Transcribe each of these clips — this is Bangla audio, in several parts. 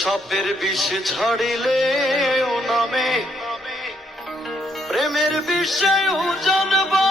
সাপের বিষ ঝাড়িলে ও নামে। প্রেমের বিষয় ও জানবা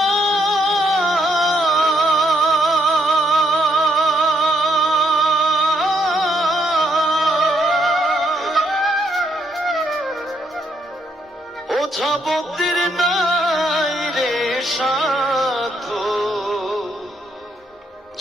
ওঝা বক্তির নাই রে সাধু।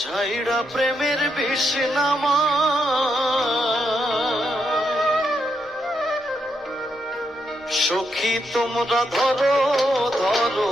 ঝাইড়া প্রেমের বিষ নামা। সখী তোমরা ধরো ধরো।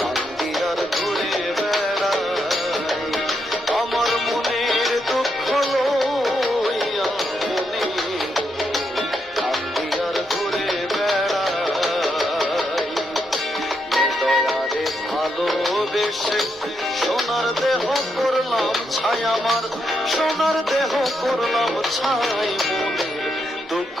করলাম ছাই আমার সোনার দেহ করলাম ছাই মনের দুঃখ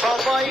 সবাই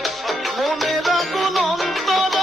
মনে রাখুন অন্তর।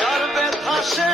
যার ব্যথা সে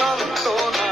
দাও সান্ত্বনা।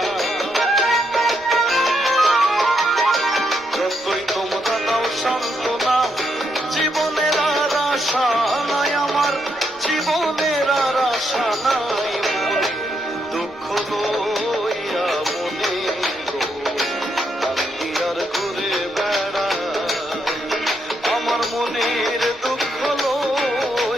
যতই তোমরা দাও সান্ত্বনা জীবনের আর আশা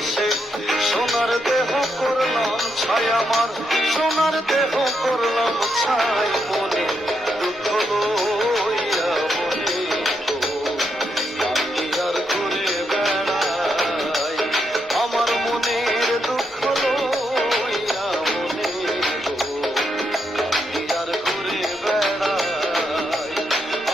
ভালোবেসে সোনার দেহ করলাম ছায় আমার। সোনার দেহ করলাম ছাই